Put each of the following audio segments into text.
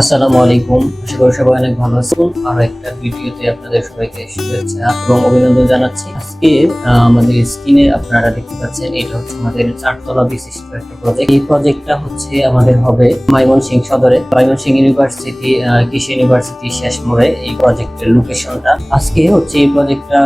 আসসালামু আলাইকুম। আশা সবাই অনেক ভালো আছেন। আরও একটা ভিডিওতে আপনাদের সবাইকে শুভেচ্ছা এবং অভিনন্দন জানাচ্ছি। আজকে আমাদের স্ক্রিনে আপনারা দেখতে পাচ্ছেন, এটা হচ্ছে আমাদের চারতলা বিশিষ্ট একটা প্রজেক্ট এই প্রজেক্টটা হচ্ছে আমাদের হবে ময়মনসিংহ সদরে। ময়মনসিংহ ইউনিভার্সিটি কৃষি ইউনিভার্সিটি শেষ মোড়ে এই প্রজেক্টের লোকেশনটা আজকে হচ্ছে এই প্রজেক্টটা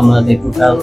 আমাদের টোটাল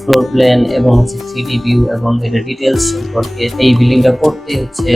ফ্লোর প্ল্যান এবং হচ্ছে থ্রি ভিউ এবং এর ডিটেলস সম্পর্কে এই বিল্ডিংটা করতে হচ্ছে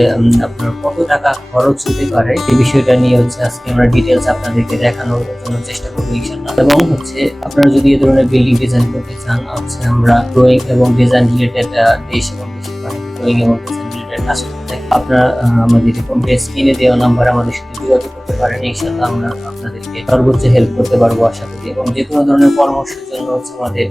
আপনার কত টাকা খরচ হতে পারে? এই বিষয়টা নিয়ে হচ্ছে আজকে আমরা ডিটেলস আপনাদেরকে দেখানোর জন্য চেষ্টা করব ইনশাআল্লাহ। এবং হচ্ছে আপনারা যদি এই ধরনের বিল্ডিং ডিজাইন করতে চান, হচ্ছে আমরা ড্রয়িং এবং ডিজাইন রিলেটেড দেশ এবং দেশের ড্রয়িং এবং ডিজাইন রিলেটেড কাজ করতে থাকি। আপনারা আমাদের কম্পিউটার স্ক্রিনে দেওয়া নাম্বার আমাদের সাথে যোগাযোগ করতে পারেন, ইনশাআল্লাহ আমরা আপনাদেরকে সর্বোচ্চ হেল্প করতে পারব, আশা করি। এবং যে কোনো ধরনের পরামর্শের জন্য হচ্ছে আমাদের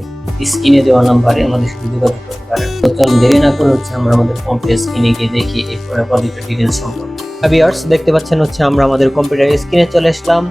স্ক্রিনে দেওয়া নাম্বারে আমাদের সাথে যোগাযোগ করতে পারেন। তো চলুন, দেরি না করে হচ্ছে আমরা আমাদের কম্পিউটার স্ক্রিনে গিয়ে দেখি এই প্রজেক্টের ডিটেলস সম্পর্কে। ভিউয়ার্স দেখতে পাচ্ছেন হচ্ছে আমরা আমাদের কম্পিউটার স্ক্রিনে চলে আসলাম।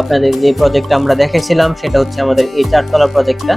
আপনাদের যে প্রজেক্টটা আমরা দেখেছিলাম সেটা হচ্ছে আমাদের এই চারতলা প্রজেক্টটা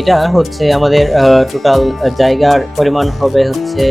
এটা হচ্ছে আমাদের টোটাল জায়গার পরিমাণ হবে হচ্ছে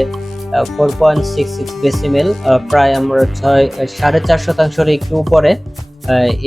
four point six six decimal প্রায় আমরা ছয়, সাড়ে চার শতাংশের একটু উপরে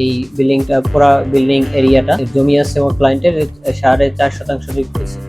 এই বিল্ডিংটা পুরো বিল্ডিং এরিয়াটা জমি আছে এবং ক্লায়েন্টের সাড়ে চার শতাংশ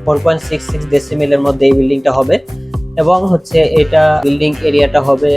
ফোর পয়েন্ট সিক্স সিক্স ডেসিমেলের মধ্যে এই বিল্ডিংটা হবে। এবং হচ্ছে এটা বিল্ডিং এরিয়াটা হবে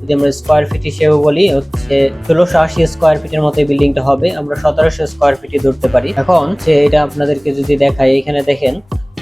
যদি আমরা স্কোয়ার ফিট হিসেবে বলি, হচ্ছে ষোলোশো আশি স্কোয়ার ফিটের মতো বিল্ডিংটা হবে। আমরা সতেরোশো স্কোয়ার ফিটে ধরতে পারি। এখন যে এটা আপনাদেরকে যদি দেখাই, এখানে দেখেন,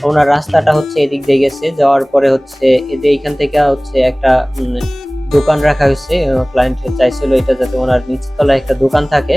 ওনার রাস্তাটা হচ্ছে এদিক দিয়ে গেছে, যাওয়ার পরে হচ্ছে এদের এইখান থেকে হচ্ছে একটা দোকান রাখা হয়েছে ক্লায়েন্ট চাইছিল এটা যাতে ওনার নিচতলায় একটা দোকান থাকে।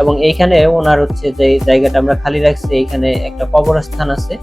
এবং এইখানে ওনার হচ্ছে যে জায়গাটা আমরা খালি রাখছি, এইখানে একটা কবরস্থান আছে।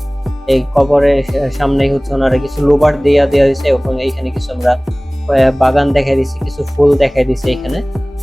এই কবরের সামনে হচ্ছে ওনারা কিছু লোবার দেয়া দেওয়া হয়েছে এবং এইখানে কিছু আমরা বাগান দেখাই দিচ্ছি কিছু ফুল দেখাই দিচ্ছি এখানে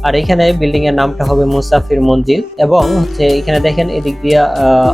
আর এখানে বিল্ডিং এর নামটা হবে মুসাফির মঞ্জিল এবং হচ্ছে এখানে দেখেন এদিক দিয়ে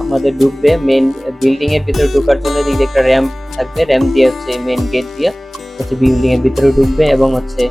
আমাদের ঢুকবে মেন বিল্ডিং এর ভিতরে ঢোকার জন্য এদিক দিয়ে একটা র্যাম্প থাকবে। র্যাম্প দিয়ে হচ্ছে মেন গেট দিয়ে হচ্ছে বিল্ডিং এর ভিতরে ঢুকবে এবং হচ্ছে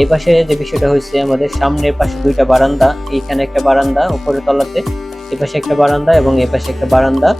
এই পাশে যে বিষয়টা হয়েছে, আমাদের সামনের পাশে দুইটা বারান্দা, এইখানে একটা বারান্দা উপরের তলাতে, এই পাশে একটা বারান্দা এবং এই পাশে একটা বারান্দা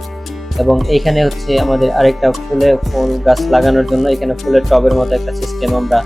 এবং এইখানে হচ্ছে আমাদের আরেকটা ফুলে ফুল গাছ লাগানোর জন্য এখানে ফুলের টবের মতো একটা সিস্টেম আমরা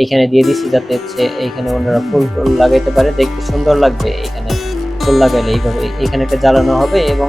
এইখানে দিয়ে দিছি যাতে হচ্ছে এইখানে ওনারা ফুল ফুল লাগাইতে পারে। দেখতে সুন্দর লাগবে এখানে ফুল লাগাইলে এইভাবে এখানে একটা জ্বালানো হবে এবং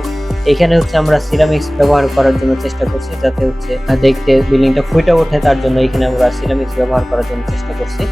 এখানে হচ্ছে আমরা সিরামিক্স ব্যবহার করার জন্য চেষ্টা করছি, যাতে হচ্ছে দেখতে বিল্ডিংটা ফুটে ওঠে, তার জন্য এখানে আমরা সিরামিক্স ব্যবহার করার জন্য চেষ্টা করছি।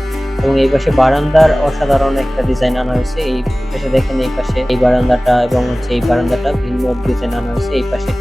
এবং এই পাশে বারান্দার অসাধারণ একটা ডিজাইন আনা হয়েছে, এই পাশে দেখেন এই পাশে এই বারান্দাটা এবং হচ্ছে এই বারান্দাটা ভিন্ন ডিজাইন আনা হয়েছে, এই পাশে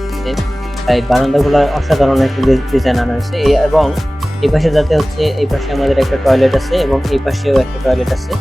এই বারান্দাগুলো অসাধারণ একটা ডিজাইন আনা হয়েছে এবং এই পাশে যাতে হচ্ছে এই পাশে আমাদের একটা টয়লেট আছে এবং এই পাশেও একটা টয়লেট আছে।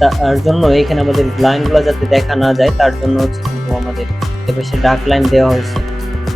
তার জন্য এখানে আমাদের লাইনগুলো যাতে দেখা না যায়, তার জন্য হচ্ছে কিন্তু আমাদের এই পাশে ডাক লাইন দেওয়া হয়েছে,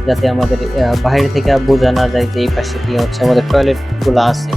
যাতে আমাদের বাইরে থেকে বোঝা না যায় যে এই পাশে কি হচ্ছে আমাদের টয়লেটগুলো আছে।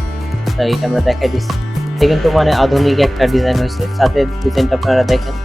তাই এটা আমরা দেখাই দিচ্ছি এটা কিন্তু মানে আধুনিক একটা ডিজাইন হয়েছে। ছাদের ডিজাইনটা আপনারা দেখেন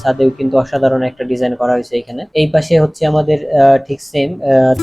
ছাদেও কিন্তু অসাধারণ একটা ডিজাইন করা হয়েছে এখানে। এই পাশে হচ্ছে আমাদের ঠিক সেম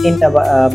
তিনটা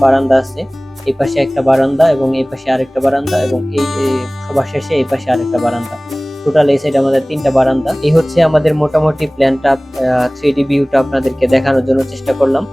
বারান্দা আছে। এই পাশে একটা বারান্দা এবং এই পাশে আরেকটা বারান্দা এবং এই সবার শেষে এই পাশে আরেকটা বারান্দা। টোটাল এই সাইডে আমাদের তিনটা বারান্দা। এই হচ্ছে আমাদের মোটামুটি প্ল্যানটা থ্রি ডি ভিউটা আপনাদেরকে দেখানোর জন্য চেষ্টা করলাম।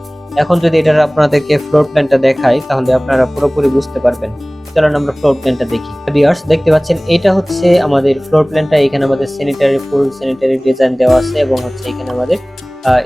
এখন যদি এটার আপনাদেরকে ফ্লোর প্ল্যানটা দেখাই, তাহলে আপনারা পুরোপুরি বুঝতে পারবেন। চলুন আমরা ফ্লোর প্ল্যানটা দেখি। ভিউয়ার্স দেখতে পাচ্ছেন, এটা হচ্ছে আমাদের ফ্লোর প্ল্যানটা এখানে আমাদের স্যানিটারি ফুল স্যানিটারি ডিজাইন দেওয়া আছে এবং হচ্ছে এখানে আমাদের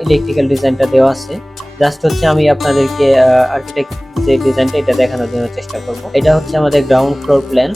ইলেকট্রিক্যাল ডিজাইনটা দেওয়া আছে। জাস্ট হচ্ছে আমি আপনাদেরকে আর্কিটেক্ট যে ডিজাইনটা এটা দেখানোর জন্য চেষ্টা করব। এটা হচ্ছে আমাদের গ্রাউন্ড ফ্লোর প্ল্যান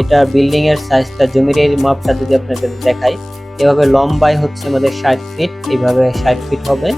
এটা বিল্ডিং এর সাইজটা জমির মাপটা যদি আপনাদের দেখাই, এভাবে লম্বায় হচ্ছে আমাদের ষাট ফিট এইভাবে ষাট ফিট হবে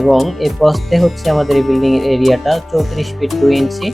এবং এই প্রস্থে হচ্ছে আমাদের বিল্ডিং এর এরিয়াটা চৌত্রিশ ফিট দুই ইঞ্চি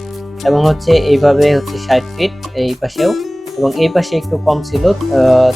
এবং হচ্ছে এইভাবে হচ্ছে ষাট ফিট এই পাশেও এবং এই পাশে একটু কম ছিল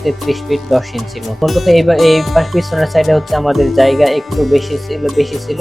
তেত্রিশ ফিট দশ ইঞ্চির মতো। এইবার এই পাশ পিছনের সাইডে হচ্ছে আমাদের জায়গা একটু বেশি ছিল বেশি ছিল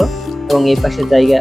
এবং এই পাশে জায়গা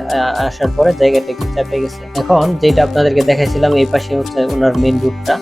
আসার পরে জায়গাটা একটু চাপে গেছে। এখন যেটা আপনাদেরকে দেখাইছিলাম, এই পাশে হচ্ছে ওনার মেন রুটটা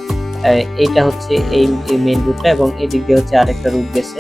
এইটা হচ্ছে এই মেইন রুটটা এবং এদিক দিয়ে হচ্ছে আরেকটা রুট গেছে।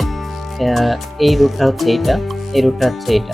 এই রুটটা হচ্ছে এইটা, এই রুটটা হচ্ছে এইটা।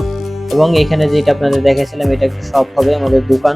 এবং এখানে যেটা আপনাদের দেখাইছিলাম, এটা একটা শপ হবে, আমাদের দোকান।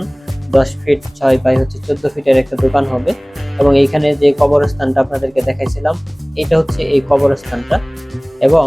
দশ ফিট ছয় বাই হচ্ছে চোদ্দ ফিটের একটা দোকান হবে। এবং এইখানে যে কবরস্থানটা আপনাদেরকে দেখাইছিলাম, এটা হচ্ছে এই কবরস্থানটা। এবং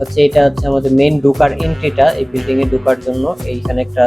হচ্ছে এটা হচ্ছে আমাদের মেইন ঢোকার এন্ট্রিটা এই বিল্ডিং এ ঢোকার জন্য এইখানে একটা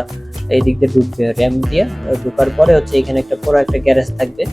এই দিক দিয়ে ঢুকবে র্যাম্প দিয়ে। ঢোকার পরে হচ্ছে এখানে একটা পুরো একটা গ্যারেজ থাকবে।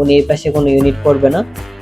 উনি এই পাশে কোনো ইউনিট করবে না।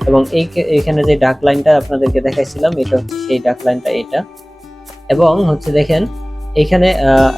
এবং এই এখানে যে ডাক লাইনটা আপনাদেরকে দেখাইছিলাম, এটা হচ্ছে সেই ডাক লাইনটা এটা। এবং হচ্ছে দেখেন, এখানে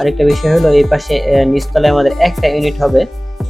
আরেকটা বিষয় হলো, এই পাশে নিচতলায় আমাদের একটা ইউনিট হবে।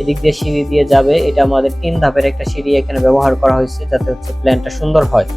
এদিক দিয়ে সিঁড়ি দিয়ে যাবে। এটা আমাদের তিন ধাপের একটা সিঁড়ি এখানে ব্যবহার করা হয়েছে, যাতে হচ্ছে প্ল্যানটা সুন্দর হয়।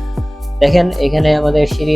দেখেন, এখানে আমাদের সিঁড়ি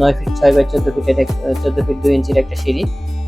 নয় ফিট ছয় বাই চোদ্দ ফিটের চোদ্দ ফিট দুই ইঞ্চির একটা সিঁড়ি।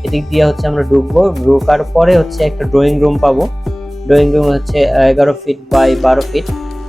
এদিক দিয়ে হচ্ছে আমরা ঢুকবো। ঢোকার পরে হচ্ছে একটা ড্রয়িং রুম পাবো। ড্রয়িং রুম হচ্ছে এগারো ফিট বাই বারো ফিট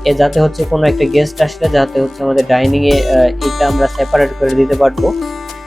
এ যাতে হচ্ছে কোনো একটা গেস্ট আসলে, যাতে হচ্ছে আমাদের ডাইনিং এ এটা আমরা সেপারেট করে দিতে পারব।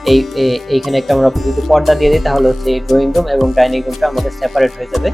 এই এইখানে একটা আমরা যদি পর্দা দিয়ে দিই, তাহলে হচ্ছে এই ড্রয়িং রুম এবং ডাইনিং রুমটা আমাদের সেপারেট হয়ে যাবে।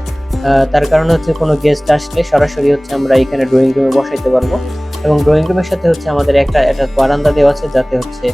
তার কারণে হচ্ছে কোনো গেস্ট আসলে সরাসরি হচ্ছে আমরা এখানে ড্রয়িং রুমে বসাইতে পারব। এবং ড্রয়িং রুমের সাথে হচ্ছে আমাদের একটা একটা বারান্দা দেওয়া আছে, যাতে হচ্ছে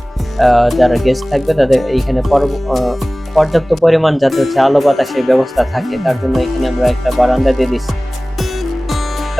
যারা গেস্ট থাকবে, তাদের এইখানে পর- পর্যাপ্ত পরিমাণ যাতে হচ্ছে আলো বাতাসের ব্যবস্থা থাকে, তার জন্য এখানে আমরা একটা বারান্দা দিয়ে দিচ্ছি।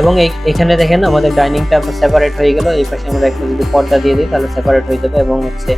এবং এখানে দেখেন আমাদের ডাইনিংটা সেপারেট হয়ে গেল, এই পাশে আমরা একটা যদি পর্দা দিয়ে দিই, তাহলে সেপারেট হয়ে যাবে এবং হচ্ছে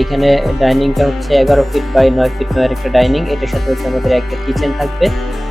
এইখানে ডাইনিংটা হচ্ছে এগারো ফিট বাই নয় ফিট নয়ের একটা ডাইনিং এটার সাথে হচ্ছে আমাদের একটা কিচেন থাকবে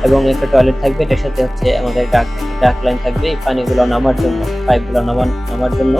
এবং একটা টয়লেট থাকবে, এটার সাথে হচ্ছে আমাদের ডাক ডাক লাইন থাকবে, এই পানিগুলো নামার জন্য পাইপগুলো নামান, নামার জন্য।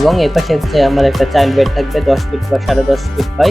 এবং এই পাশে হচ্ছে আমাদের একটা চাইল্ড বেড থাকবে, দশ ফিট বা সাড়ে দশ ফিট বাই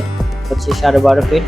হচ্ছে সাড়ে বারো ফিট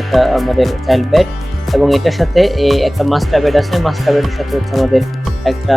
একটা আমাদের চাইল্ড বেড এবং এটার সাথে এই একটা মাস্টার বেড আছে। মাস্টার বেডের সাথে হচ্ছে আমাদের একটা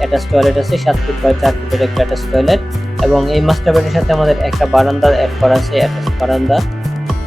অ্যাটাচ টয়লেট আছে, সাত ফিট বা চার ফিটের একটা অ্যাটাচ টয়লেট এবং এই মাস্টার বেডের সাথে আমাদের একটা বারান্দা অ্যাড করা আছে অ্যাটাচ বারান্দা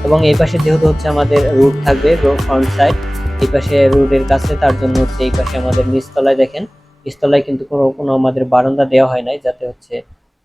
এবং এই পাশে যেহেতু হচ্ছে আমাদের রুট থাকবে ফ্রন্ট সাইড এই পাশে রুটের কাছে, তার জন্য হচ্ছে এই পাশে আমাদের নিচতলায় দেখেন। নিচতলায় কিন্তু কোনো কোনো আমাদের বারান্দা দেওয়া হয় নাই, যাতে হচ্ছে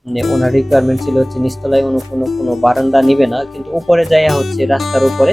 ওনার রিকোয়ারমেন্ট ছিল হচ্ছে নিচতলায় কোনো কোনো কোনো বারান্দা নিবে না, কিন্তু উপরে যাইয়া হচ্ছে রাস্তার উপরে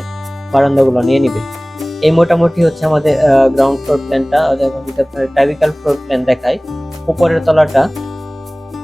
বারান্দাগুলো নিয়ে নিবে। এই মোটামুটি হচ্ছে আমাদের গ্রাউন্ড ফ্লোর প্ল্যানটা টাইপিক্যাল ফ্লোর প্ল্যান দেখায়। উপরের তলাটা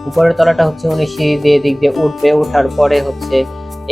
উপরের তলাটা হচ্ছে উনি সিঁড়ি দিয়ে দিক দিয়ে উঠবে ওঠার পরে হচ্ছে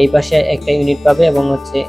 এই পাশে একটা ইউনিট পাবে এবং হচ্ছে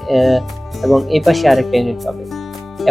এবং এই পাশে আরেকটা ইউনিট পাবে।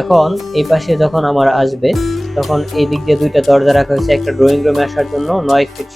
এখন এই পাশে যখন আমার আসবে, তখন এই দিক দিয়ে দুইটা দরজা রাখা হয়েছে, একটা ড্রয়িং রুমে আসার জন্য, নয় ফিট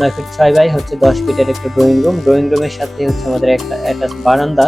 নয় ফিট ছয় বাই হচ্ছে দশ ফিটের একটা ড্রয়িং রুম ড্রয়িং রুমের সাথে হচ্ছে আমাদের একটা একটা বারান্দা।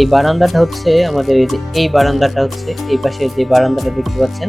এই বারান্দাটা হচ্ছে আমাদের এই যে, এই বারান্দাটা হচ্ছে এই পাশে যে বারান্দাটা দেখতে পাচ্ছেন,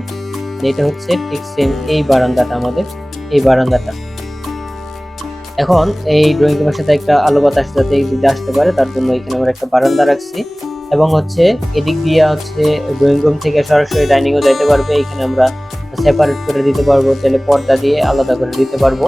এটা হচ্ছে ঠিক সেম এই বারান্দাটা আমাদের, এই বারান্দাটা। এখন এই ড্রয়িং রুমের সাথে একটা আলো বাতাস যাতে দিকে আসতে পারে, তার জন্য এখানে আমরা একটা বারান্দা রাখছি। এবং হচ্ছে এদিক দিয়ে হচ্ছে ড্রয়িং রুম থেকে সরাসরি ডাইনিংও যাইতে পারবে। এখানে আমরা সেপারেট করে দিতে পারব তাহলে পর্দা দিয়ে আলাদা করে দিতে পারব।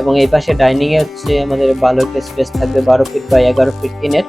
এবং এই পাশে ডাইনিং এ হচ্ছে আমাদের ভালো একটা স্পেস থাকবে বারো ফিট বা এগারো ফিট তিনের।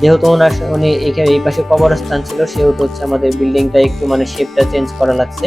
যেহেতু ওনার উনি এখানে এই পাশে কবরস্থান ছিল, সেহেতু হচ্ছে আমাদের বিল্ডিংটা একটু মানে শেপটা চেঞ্জ করা লাগছে।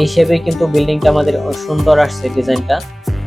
এই শেপে কিন্তু বিল্ডিংটা আমাদের সুন্দর আসছে ডিজাইনটা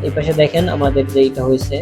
এই পাশে দেখেন আমাদের যে এটা হয়েছে,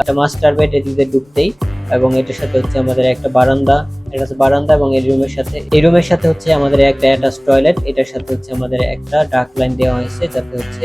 একটা মাস্টার বেড এদিকে ঢুকতেই এবং এটার সাথে হচ্ছে আমাদের একটা বারান্দা, এটা হচ্ছে বারান্দা এবং এই রুমের সাথে এই রুমের সাথে হচ্ছে আমাদের একটা অ্যাটাচ টয়লেট এটার সাথে হচ্ছে আমাদের একটা ডাক লাইন দেওয়া হয়েছে যাতে হচ্ছে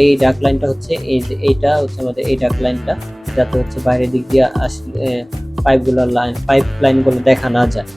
এই ডাক লাইনটা হচ্ছে এই এইটা হচ্ছে আমাদের এই ডাক লাইনটা যাতে হচ্ছে বাইরের দিক দিয়ে আসলে পাইপগুলো লাইন পাইপ লাইনগুলো দেখা না যায়।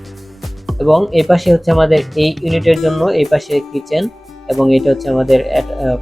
এবং এই পাশে হচ্ছে আমাদের এই ইউনিটের জন্য এই পাশে কিচেন এবং এটা হচ্ছে আমাদের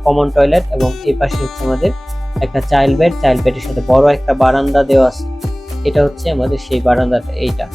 কমন টয়লেট এবং এই পাশে হচ্ছে আমাদের একটা চাইল্ড বেড চাইল্ড বেডের সাথে বড় একটা বারান্দা দেওয়া আছে। এটা হচ্ছে আমাদের সেই বারান্দাটা, এইটা।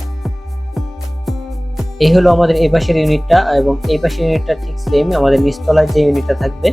এই হলো আমাদের এই পাশের ইউনিটটা এবং এই পাশের ইউনিটটা ঠিক সেম আমাদের নিচতলায় যে ইউনিটটা থাকবে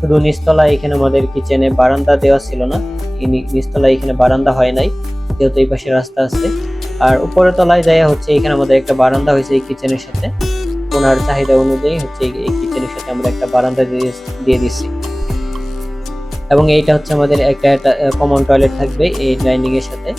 শুধু নিচতলায় এখানে আমাদের কিচেনে বারান্দা দেওয়া ছিল না। এই নি- নিচতলায় এখানে বারান্দা হয় নাই, যেহেতু এই পাশে রাস্তা আছে। আর উপরের তলায় যাই হচ্ছে, এখানে আমাদের একটা বারান্দা হয়েছে এই কিচেনের সাথে। ওনার চাহিদা অনুযায়ী হচ্ছে এই- কিচেনের সাথে আমরা একটা বারান্দা দিয়ে দিয়ে দিচ্ছি। এবং এইটা হচ্ছে আমাদের একটা কমন টয়লেট থাকবে এই ডাইনিং এর সাথে।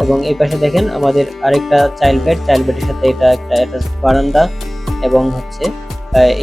এবং এই পাশে দেখেন আমাদের আরেকটা চাইল্ড বেড চাইল্ড বেডের সাথে এটা একটা বারান্দা। এবং হচ্ছে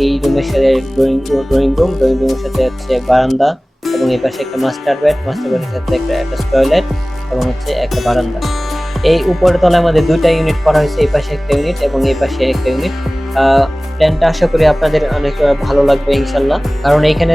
এই রুমের সাথে ড্রয়িং ড্রয়িং রুম ড্রয়িং রুমের সাথে হচ্ছে বারান্দা এবং এই পাশে একটা মাস্টার বেড মাস্টার বেডের সাথে একটা একটা টয়লেট এবং হচ্ছে একটা বারান্দা। এই উপরের তলায় আমাদের দুইটা ইউনিট করা হয়েছে, এই পাশে একটা ইউনিট এবং এই পাশে একটা ইউনিট প্ল্যানটা আশা করি আপনাদের অনেক ভালো লাগবে ইনশাল্লাহ। কারণ এইখানে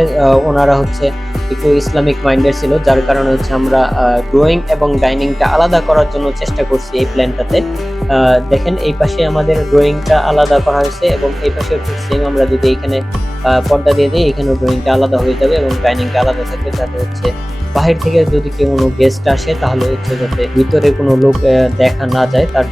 ওনারা হচ্ছে একটু ইসলামিক মাইন্ডের ছিল, যার কারণে হচ্ছে আমরা ড্রয়িং এবং ডাইনিংটা আলাদা করার জন্য চেষ্টা করছি এই প্ল্যানটাতে দেখেন এই পাশে আমাদের ড্রয়িংটা আলাদা করা হয়েছে এবং এই পাশে সেম আমরা যদি এখানে পর্দা দিয়ে দিই, এখানেও ড্রয়িংটা আলাদা হয়ে যাবে এবং ডাইনিংটা আলাদা থাকবে যাতে হচ্ছে বাহির থেকে যদি কেউ কোনো গেস্ট আসে, তাহলে হচ্ছে যাতে ভিতরে কোনো লোক দেখা না যায়। তার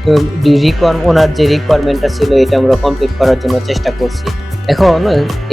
রিকোয়ার ওনার যে রিকোয়ারমেন্টটা ছিল, এটা আমরা কমপ্লিট করার জন্য চেষ্টা করছি। এখন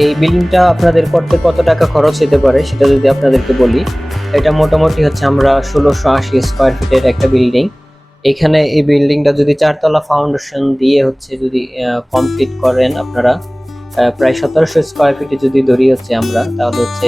এই বিল্ডিংটা আপনাদের করতে কত টাকা খরচ হতে পারে সেটা যদি আপনাদেরকে বলি, এটা মোটামুটি হচ্ছে আমরা ষোলোশো আশি স্কোয়ার ফিটের একটা বিল্ডিং এখানে এই বিল্ডিংটা যদি চারতলা ফাউন্ডেশন দিয়ে হচ্ছে যদি কমপ্লিট করেন আপনারা প্রায় সতেরোশো স্কোয়ার ফিটে যদি ধরি হচ্ছে আমরা, তাহলে হচ্ছে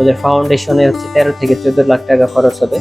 ওদের ফাউন্ডেশনে হচ্ছে তেরো থেকে চোদ্দ লাখ টাকা খরচ হবে।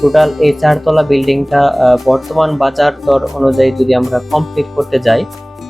টোটাল এই চারতলা বিল্ডিংটা বর্তমান বাজার দর অনুযায়ী যদি আমরা কমপ্লিট করতে যাই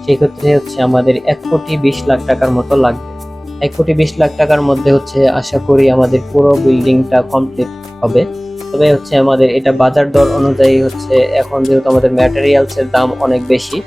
সেক্ষেত্রে হচ্ছে আমাদের এক কোটি বিশ লাখ টাকার মতো লাগবে। এক কোটি বিশ লাখ টাকার মধ্যে হচ্ছে আশা করি আমাদের পুরো বিল্ডিংটা কমপ্লিট হবে। তবে হচ্ছে আমাদের এটা বাজার দর অনুযায়ী হচ্ছে এখন যেহেতু আমাদের ম্যাটেরিয়ালস এর দাম অনেক বেশি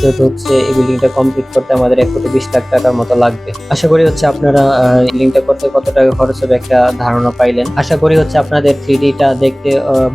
যেহেতু হচ্ছে এই বিল্ডিংটা কমপ্লিট করতে আমাদের এক কোটি বিশ লাখ টাকার মতো লাগবে। আশা করি হচ্ছে আপনারা বিল্ডিংটা করতে কত টাকা খরচ হবে একটা ধারণা পাইলেন। আশা করি হচ্ছে আপনাদের থ্রি টা দেখতে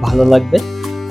ভালো লাগবে।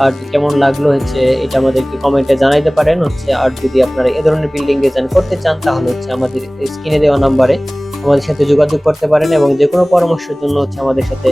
আর কেমন লাগল হচ্ছে এটা আমাদেরকে কমেন্টে জানাইতে পারেন হচ্ছে, আর যদি আপনারা এ ধরনের বিল্ডিং ডিজাইন করতে চান, তাহলে হচ্ছে আমাদের স্ক্রিনে দেওয়া নাম্বারে আমাদের সাথে যোগাযোগ করতে পারেন এবং যে কোনো পরামর্শের জন্য হচ্ছে আমাদের সাথে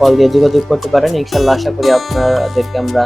কল দিয়ে যোগাযোগ করতে পারেন। ইনশাল্লাহ আশা করি আপনাদেরকে আমরা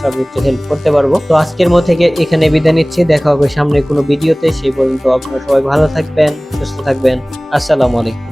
সর্বোচ্চ হেল্প করতে পারব। তো আজকের মতো থেকে এখানে বিদায় নিচ্ছি। দেখা হবে সামনে কোনো ভিডিওতে সেই পর্যন্ত আপনারা সবাই ভালো থাকবেন, সুস্থ থাকবেন। আসসালামু আলাইকুম।